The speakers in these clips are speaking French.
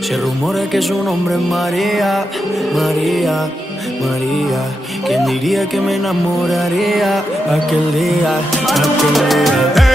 Se rumora que su nombre es María, María, María. ¿Quién diría que me enamoraría aquel día, aquel día?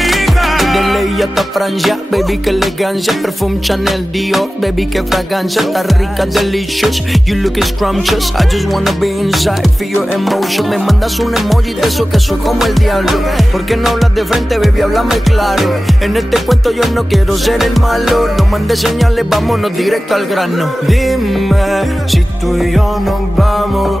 Francia, baby, que elegancia. Perfume Chanel Dior, baby, que fragancia. Está rica, delicious, you look scrumptious. I just wanna be inside, feel your emotion. Me mandas un emoji de eso que soy como el diablo. ¿Por qué no hablas de frente, baby? Háblame claro. En este cuento yo no quiero ser el malo. No mandes señales, vámonos directo al grano. Dime si tú y yo nos vamos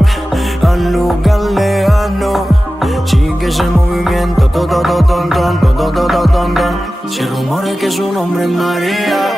al lugar lejano. Sigue ese movimiento, todo, todo, todo, todo. Se rumora que su nombre es María,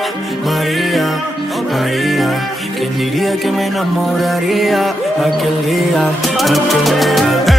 María, María. ¿Quién diría que me enamoraría aquel día, aquel día?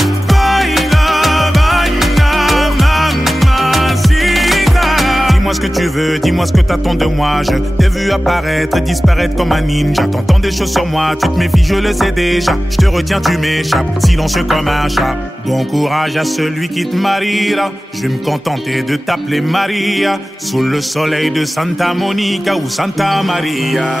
Tu veux, dis-moi ce que t'attends de moi. Je t'ai vu apparaître et disparaître comme un ninja. T'entends des choses sur moi, tu te méfies, je le sais déjà. Je te retiens, tu m'échappes, silencieux comme un chat. Bon courage à celui qui te mariera. Je vais me contenter de t'appeler Maria. Sous le soleil de Santa Monica ou Santa Maria.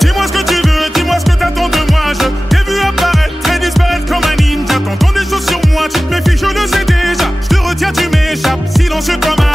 Dis-moi ce que tu veux, dis-moi ce que t'attends de moi. Je t'ai vu apparaître et disparaître comme un ninja. T'entends des choses sur moi, tu te méfies, je le sais déjà. Je te retiens, tu m'échappes, silencieux comme un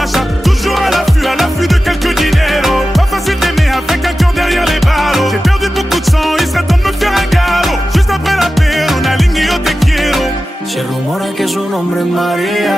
sang, il serait temps de me faire un galop. Juste après la paix, on aligne yo te quiero. Se rumora que su nombre es María,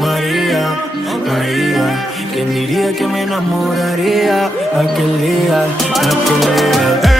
María, María. ¿Quién diría que me enamoraría aquel día, aquel día?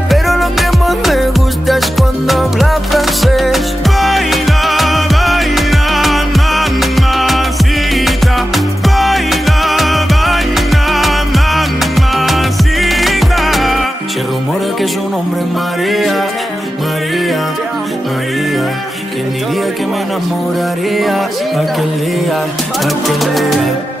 ما كان ليا ما كان ليا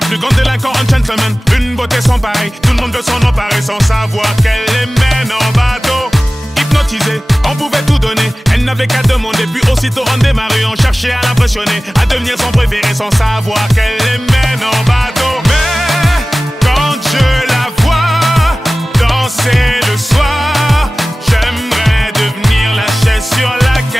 le plus grand délinquant en gentleman. Une beauté sans pareil, tout le monde veut s'en emparer Sans savoir qu'elle les mène en bateau. Hypnotisée, on pouvait tout donner. Elle n'avait qu'à demander, puis aussitôt on démarrait On cherchait à l'impressionner, à devenir son préféré Sans savoir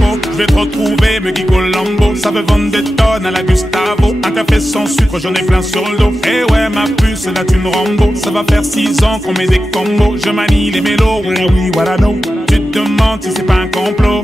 Gestapo. Je vais te retrouver, me Lambo. Ça veut vendre des tonnes à la Gustavo. Un café sans sucre, j'en ai plein sur le dos. Eh ouais, ma puce, c'est la thune Rambo. Ça va faire six ans qu'on met des combos. Je manie les mélos, ouais, oui, voilà, non. Tu te demandes si c'est pas un complot.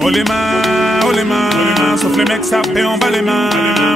Oh les mains, oh les mains, sauf les mecs ça fait en bas les mains,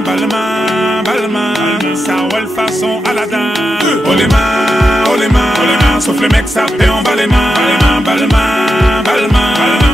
bas les mains, bas les mains, ça roule façon Aladdin. Oh les mains, oh les mains, sauf les mecs ça fait en bas les mains, bas les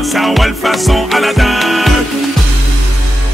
ça roule façon Aladdin.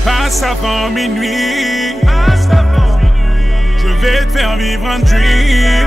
Passe avant minuit, je vais te faire vivre un dream.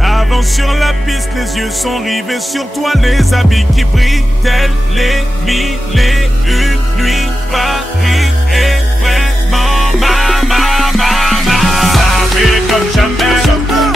Avance sur la piste, les yeux sont rivés sur toi, les habits qui brillent, tels les mille et une nuits. Paris est vraiment ma, ma, ma, ma. Ça fait comme jamais,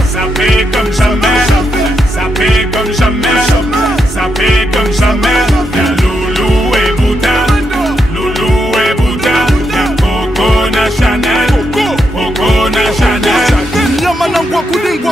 ça fait comme jamais,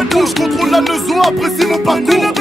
Je contrôle la maison, apprécie mon parcours.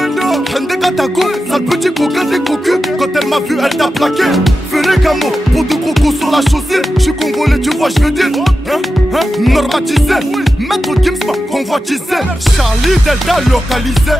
Hende Katako, sale petit coquin des cocus. Quand elle m'a vu, elle t'a plaqué. Ferré Camo, pour de crocos sur la chaussée. Je suis congolais, tu vois, je veux dire. Hein, hein, normatisé. Maître Gims m'a convoitisé. Charlie Delta localisé.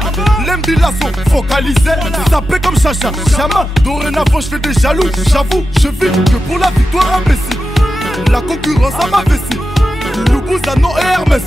L'Embila sont focalisés. Sapé comme Chacha, Chama. Dorénavant, je fais des jaloux. J'avoue, je vis que pour la victoire imbécile. La concurrence à ma vessie. Loubouzano et Hermès.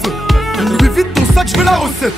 Lui vite ton sac, je veux la recette.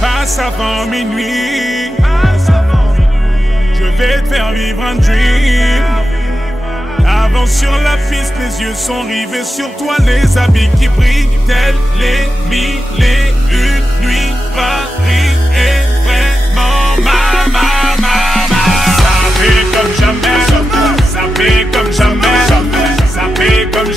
Passe avant minuit. Je vais te faire vivre un dream. Avance sur la piste, les yeux sont rivés sur toi, les habits qui brillent, tels les mille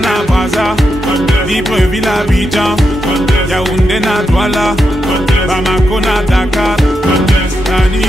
na Libreville Abidjan Yaoundé na Douala. Bamako na Dakar. Nani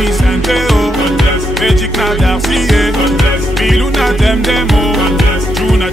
na Bilou na Demdemo. Juna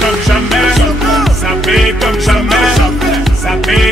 comme jamais, comme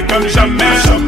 comme jamais.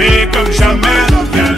mais que comme jamais.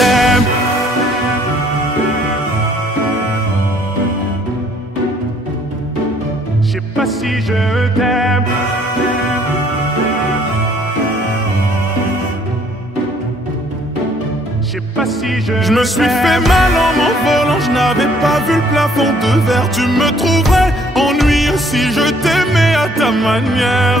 Je me suis fait mal en m'envolant, je n'avais pas vu le plafond de verre. Tu me trouverais ennuyeux si je t'aimais à ta manière.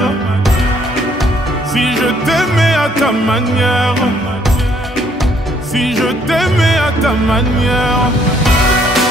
Si je t'aimais à ta manière. Si je t'aimais à ta manière.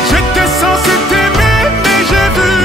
J'étais censé t'aimer, mais j'ai vu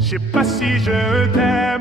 Je sais pas si je t'aime.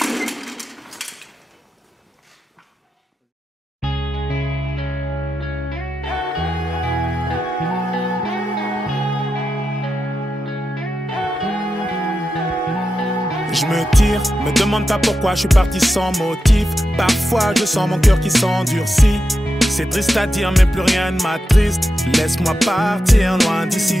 Je me tire, me demande pas pourquoi je suis parti sans motif. Parfois je sens mon cœur qui s'endurcit. C'est triste à dire, mais plus rien ne m'attriste. Laisse-moi partir loin d'ici.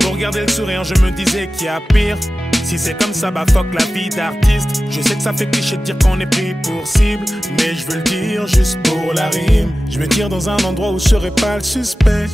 Pour garder le sourire, je me disais qu'il y a pire. Si c'est comme ça, bah fuck la vie d'artiste. Je sais que ça fait cliché de dire qu'on est pris pour cible. Mais je veux le dire juste pour la rime. Je me tire dans un endroit où je serai pas le suspect.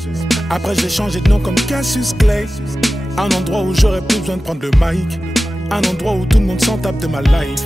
Après, j'ai changé de nom comme Cassius Clay. Un endroit où j'aurais plus besoin de prendre le mic. Un endroit où tout le monde s'en tape de ma life.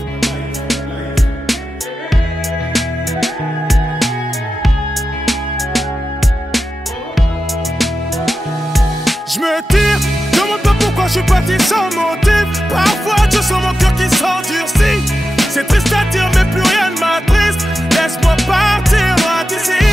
Je me tire, demande pas pourquoi je suis parti sans motif. Parfois je sens mon cœur qui s'endurcit. C'est triste à dire, mais plus rien ne m'attriste. Laisse-moi partir d'ici.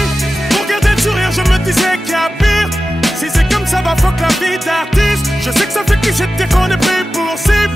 Pour garder le sourire, je me disais qu'il y a pire. Si c'est comme ça, va fuck la vie d'artiste. Je sais que ça fait cliché de dire qu'on est pris pour cible.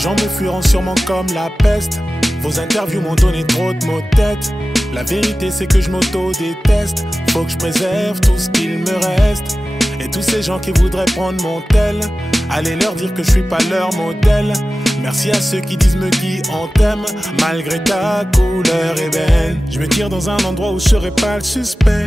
Gens me fuiront sûrement comme la peste. Vos interviews m'ont donné trop de mots de tête. La vérité c'est que je m'auto-déteste. Faut que je préserve tout ce qu'il me reste. Et tous ces gens qui voudraient prendre mon tel, allez leur dire que je suis pas leur modèle. Merci à ceux qui disent me qui en t'aime, malgré ta couleur ébène. Je me tire dans un endroit où je serai pas le suspect.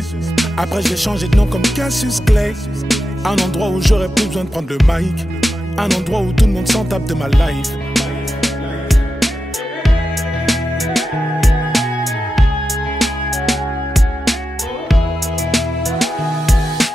Après, je vais changer de nom comme Cassius Clay. Un endroit où j'aurais plus besoin de prendre le mic. Un endroit où tout le monde s'en tape de ma life.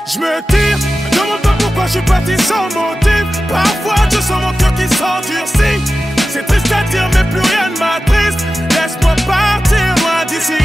Je me tire, demande pas pourquoi je suis parti sans motif. Parfois je sens mon cœur qui s'endurcit. C'est triste à dire, mais plus rien ne m'attriste. Laisse-moi partir loin d'ici.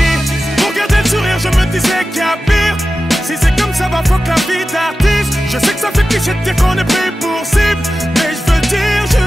Pour garder le sourire, je me disais qu'il y a pire. Si c'est comme ça, va fuck la vie d'artiste. Je sais que ça fait cliché de dire qu'on est pris pour cible. Mais je veux dire juste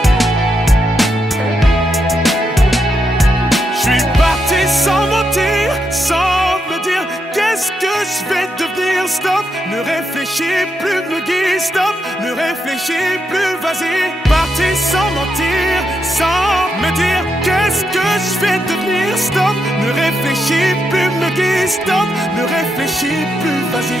réfléchis plus, me guide. Stop, ne réfléchis plus, vas-y. Parti sans mentir, sans me dire qu'est-ce que je vais devenir. Stop, ne réfléchis plus, me guide. Stop, ne réfléchis plus, vas-y.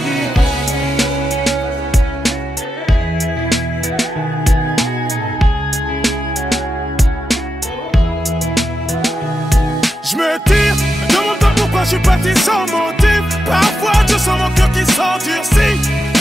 Je me tire, demande pas pourquoi je suis parti sans motif. Parfois je sens mon cœur qui s'endurcit.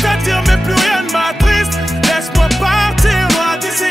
Triste à dire, mais plus rien ne m'attriste. Laisse-moi partir loin d'ici.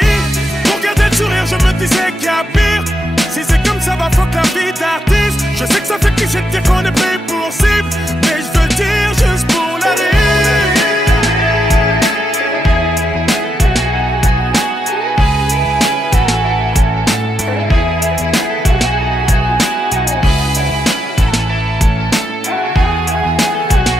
Pour garder le sourire, je me disais qu'il y a pire. Si c'est comme ça, va fuck la vie d'artiste. Je sais que ça fait cliché de dire qu'on est pris pour cible. Mais je veux dire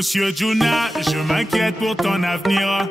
Monsieur Juna, je m'inquiète pour ton avenir.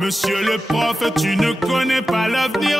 Monsieur le prof, tu ne connais pas l'avenir.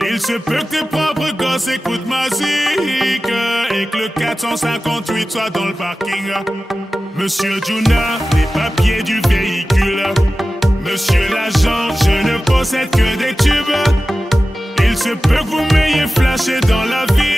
Il se peut que tes propres gosses écoutent ma musique et que le 458 soit dans le parking. Monsieur Juna, les papiers du véhicule. Monsieur l'agent, je ne possède que des tubes. Il se peut que vous m'ayez flashé dans la ville.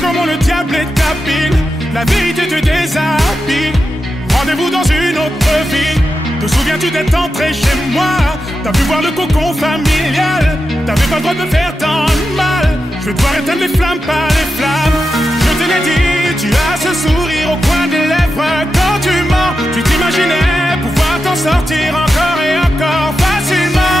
encore et encore facilement.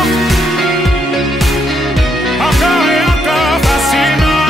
Encore et encore facilement.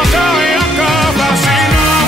Encore et encore facilement.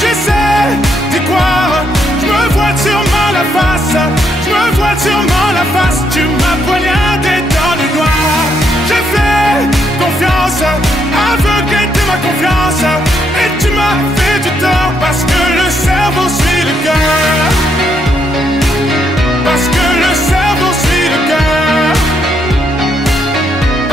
J'essaie d'y croire, je me vois sûrement la face, je me vois sûrement la face.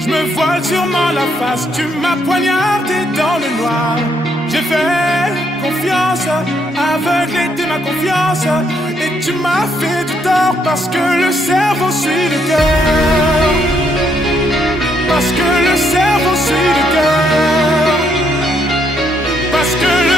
je me vois sûrement la face. Tu m'as poignardé dans le noir. J'ai fait confiance, aveuglé de ma confiance. Et tu m'as fait du tort parce que le cerveau suit le cœur. Parce que le cerveau suit le cœur. Parce que le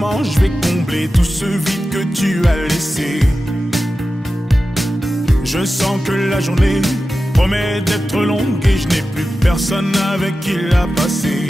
comment je vais combler tout ce vide que tu as laissé. Je sens que la journée promet d'être longue et je n'ai plus personne avec qui la passer.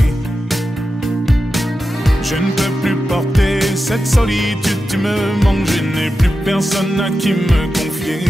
Je ne peux plus porter cette solitude, tu me manques, je n'ai plus personne à qui me confier.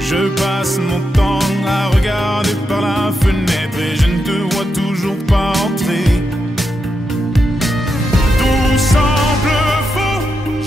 Je passe mon temps à regarder par la fenêtre et je ne te vois toujours pas entrer.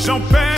J'en perds.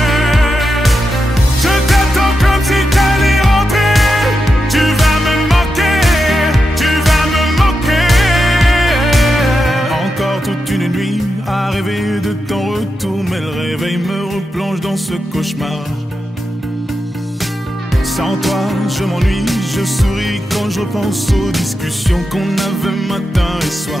Sans toi, je m'ennuie, je souris quand je repense aux discussions qu'on avait matin et soir.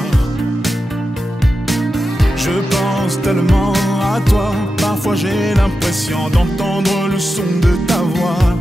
Je pense tellement à toi, parfois j'ai l'impression d'entendre le son de ta voix.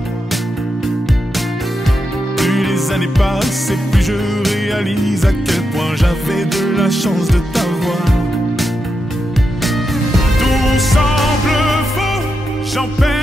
Plus les années passent et plus je réalise à quel point j'avais de la chance de t'avoir. champagne.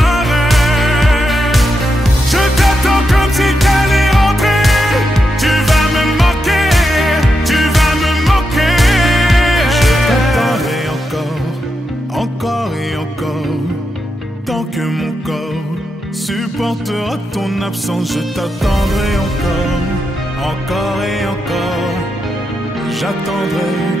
j'attendrai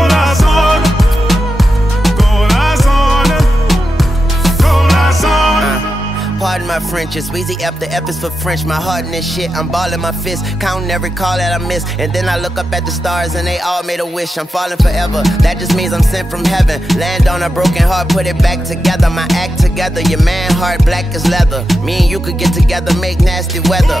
F, is for French. My heart in this shit, I'm balling my fist, counting every call that I miss. And then I look up at the stars and they all made a wish. I'm falling forever. That just means I'm sent from heaven. Land on a broken heart, put it back together. My act together, your man heart black as leather. Me and you could get together, make nasty weather.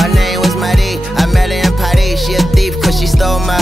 Her name was Marie, I met her in Paris. She a thief cause she stole my.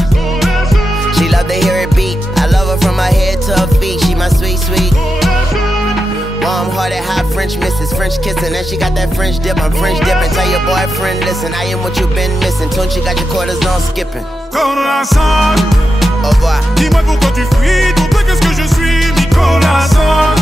She love to hear it beat. I love her from her head to her feet. She my sweet, sweet. Warm hearted, hot French misses, French kissing. And she got that French dip. I'm French dipping. Tell your boyfriend, listen, I am what you've been missing. Tune, she got your quarters on skipping. Corazon, Au revoir. dis-moi pourquoi tu fuis, toi qu'est-ce que je suis, corazon.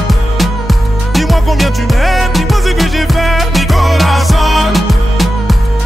Dis-moi combien tu m'aimes, dis-moi ce que j'ai fait, corazon.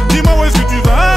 Dis-moi où est-ce que tu vas,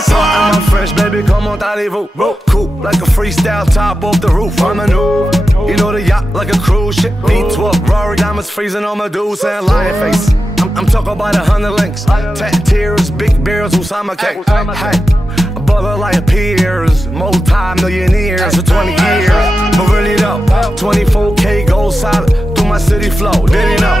comment allez-vous? Cool, like a freestyle top off the roof. I'm a new, you know the yacht like a cruise ship. V12, Rory diamonds freezing on my dudes and lion face. I'm, I'm talking about a hundred links, tat tears, big bears, Usama cake. Hey, a brother like peers, multi-millionaires for 20 years. But really though, 24K gold solid through my city flow. Did he know?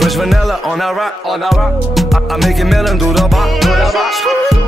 Fresh vanilla on that rock, on that rock. I, I make it melon do the bar.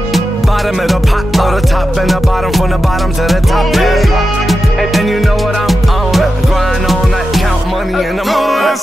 Bottom of the pot, or the top and the bottom, from the bottom to the top. Yeah. And, and you know what I'm on. Grind all night, count money in the morning.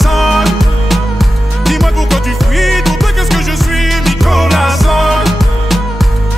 Dis-moi pourquoi tu fuis, toi qu'est-ce que je suis, corazon.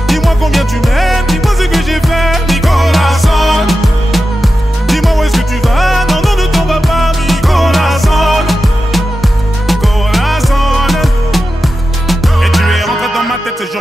Dis-moi combien tu m'aimes,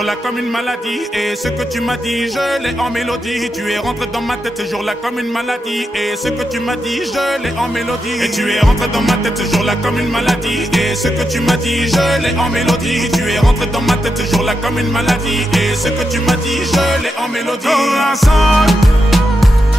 jour-là comme une maladie. Et ce que tu m'as dit, je l'ai en mélodie. Tu es rentré dans ma tête ce jour-là comme une maladie. Et ce que tu m'as dit, je l'ai en mélodie. Et tu es rentré dans ma tête ce jour-là comme une maladie. Et ce que tu m'as dit, je l'ai en mélodie. Tu es rentré dans ma tête ce jour-là comme une maladie. Et ce que tu m'as dit, je l'ai en mélodie. Corazon,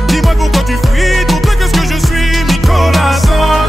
dis-moi pourquoi tu fuis. Pour toi, qu'est-ce que je suis, corazon?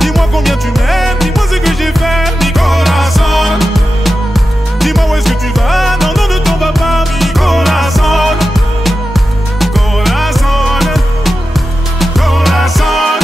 Dis-moi combien tu m'aimes, dis-moi ce que j'ai fait, corazon. Dis-moi où est-ce que tu vas, non, non, ne vas pas, mi corazon. Corazon, corazon.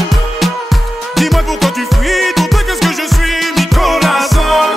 Dis-moi pourquoi tu fuis, pour toi qu'est-ce que je suis, mi corazon.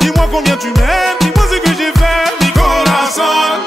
Dis-moi combien tu m'aimes, dis-moi ce que j'ai fait, mi corazon.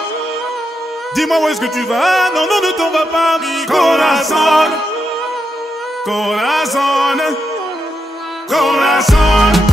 Dis-moi où est-ce que tu vas, non, non, ne vas pas, mi corazon. Corazon, corazon.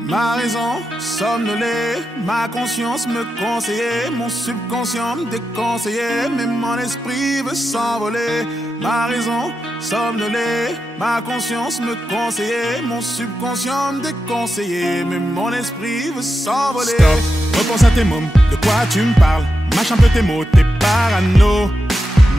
Ma raison somnolée, ma conscience me conseillait, mon subconscient me déconseillait, mais mon esprit veut s'envoler. Ma raison somnolée, ma conscience me conseillait, mon subconscient me déconseillait, mais mon esprit veut s'envoler. Stop, repense à tes mômes, de quoi tu me parles? Mâche un peu tes mots, t'es parano,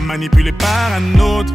manipulé par un autre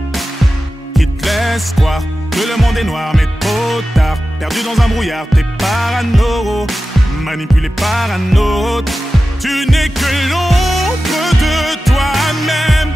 qui te laisse croire? Que le monde est noir, mais trop tard. Perdu dans un brouillard, t'es parano. Manipulé par un autre. Tu n'es que l'ombre de toi-même.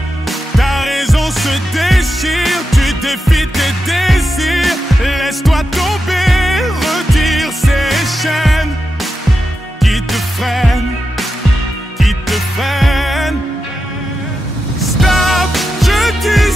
Ta raison se déchire, tu défies tes désirs. Laisse-toi tomber, retire ces chaînes qui te freinent, qui te freinent. Stop, je dis.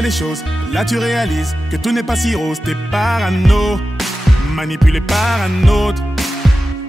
les choses, là tu réalises que tout n'est pas si rose. T'es parano, manipulé par un autre.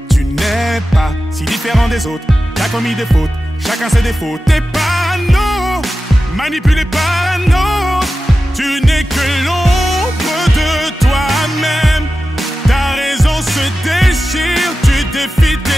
Tu n'es pas si différent des autres. T'as commis des fautes, chacun ses défauts. T'es parano, manipulé par un autre. Tu n'es que l'ombre de toi-même. Ta raison se déchire, tu défies.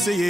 see it.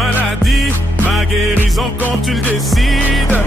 maladie, ma guérison quand tu le décides.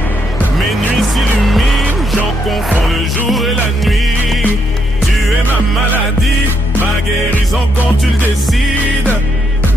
Mes nuits s'illuminent, j'en confonds le jour et la nuit. Tu es ma maladie, ma guérison quand tu le décides.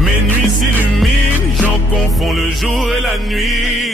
Mes nuits s'illuminent, j'en confonds le jour et la nuit.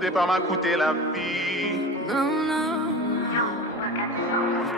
départ m'a coûté la vie. Non, non. non.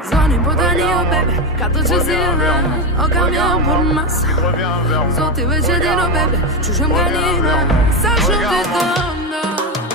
Zone botanio, bébé, cadeau de zéro. En camion pour le masque. Zone tes masse. Zoté, végétino, bébé, tu joues galina. Ça, je te donne.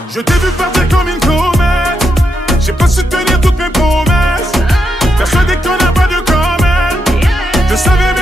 Je t'ai vu partir comme une comète. J'ai pas su tenir toutes mes promesses. Persuadé que t'en as pas de comète. Je savais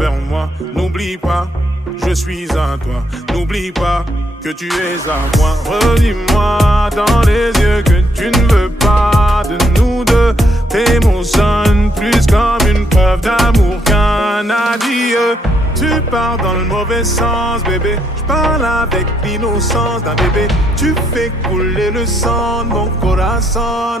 que tu es à moi. Redis-moi dans les yeux que tu ne veux pas de nous deux. Tes mots sonnent plus comme une preuve d'amour qu'un adieu. Tu pars dans le mauvais sens, bébé. Je parle avec l'innocence d'un bébé. Tu fais couler le sang de mon corazon.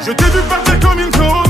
Je t'ai vu partir comme une corps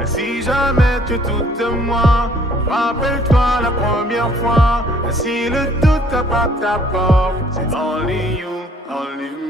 Et si jamais tu doutes de moi, rappelle-toi la première fois. Et si le doute n'a pas ta porte, c'est only you, only.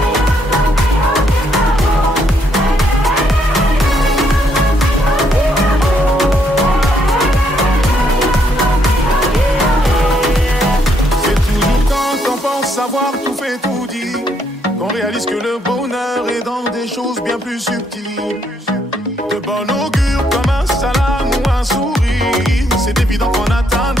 évident qu'on atteindra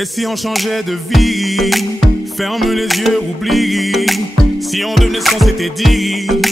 Et si on changeait de vie, ferme les yeux, oublie. Si on devenait ce qu'on s'était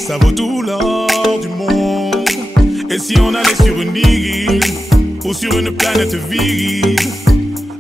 ça vaut tout l'or du monde. Et si on allait sur une île ou sur une planète vide,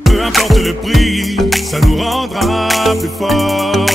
peu importe le prix, ça nous rendra plus forts.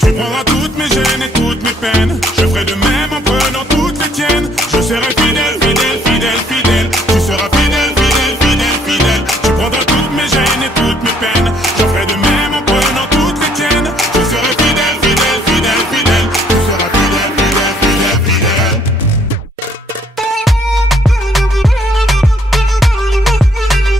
Tu prendras toutes mes gênes et toutes mes peines, je ferai de même en prenant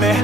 Mais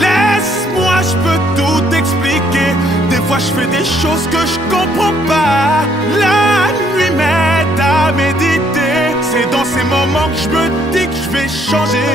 laisse-moi, je peux tout expliquer. Des fois, je fais des choses que je comprends pas. La nuit m'aide à méditer. C'est dans ces moments que je me dis que je vais changer.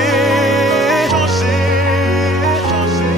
Changer, changer.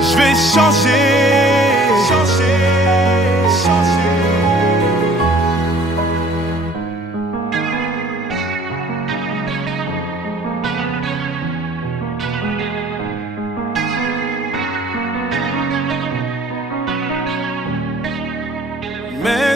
Je vais changer.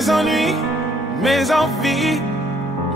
Mes ennuis, mes envies,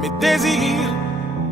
mes désirs,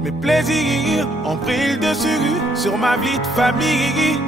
mes plaisirs ont pris le dessus sur ma vie de famille.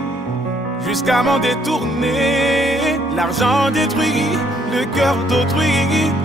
Jusqu'à m'en détourner, l'argent détruit le cœur d'autrui.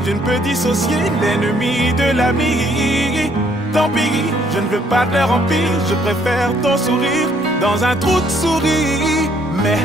Je ne peux dissocier l'ennemi de l'ami. Tant pis, je ne veux pas de leur empire, je préfère ton sourire dans un trou de souris. Mais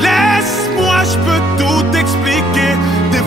laisse-moi, je peux tout expliquer.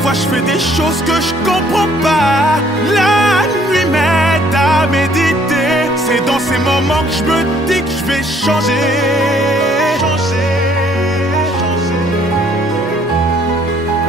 Des fois, je fais des choses que je comprends pas. La nuit m'aide à méditer. C'est dans ces moments que je me dis que je vais changer.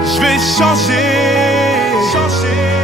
Je vais. Changer, changer.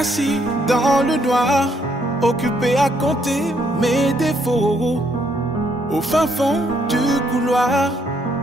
Assis dans le noir, occupé à compter mes défauts. Au fin fond du couloir,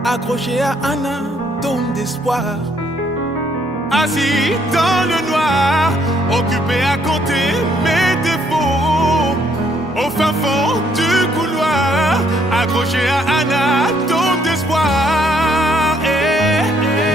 accroché à un atome d'espoir. Assis dans le noir, occupé à compter mes défauts. Au fin fond du couloir, accroché à un atome d'espoir. Et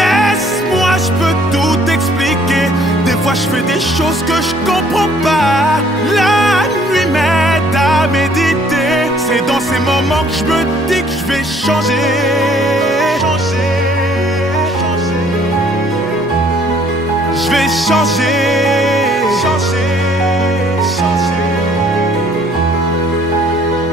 laisse-moi, je peux tout expliquer. Des fois, je fais des choses que je comprends pas. La nuit m'aide à méditer. C'est dans ces moments que je me dis que je vais changer. Changer, changer. Je vais changer.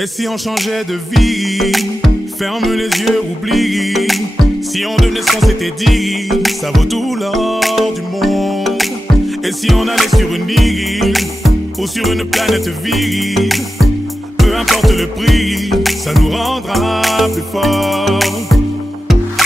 Et si on changeait de vie Ferme les yeux, oublie. Si on devenait ce qu'on s'était dit, ça vaut tout l'or du monde. Et si on allait sur une île ou sur une planète vide, peu importe le prix, ça nous rendra plus forts.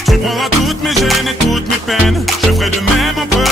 Tu prendras toutes mes gênes et toutes mes peines, je ferai de même en peu.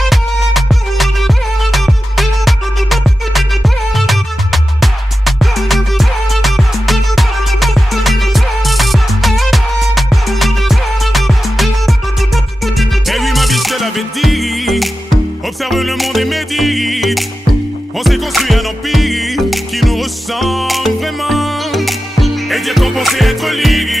believe.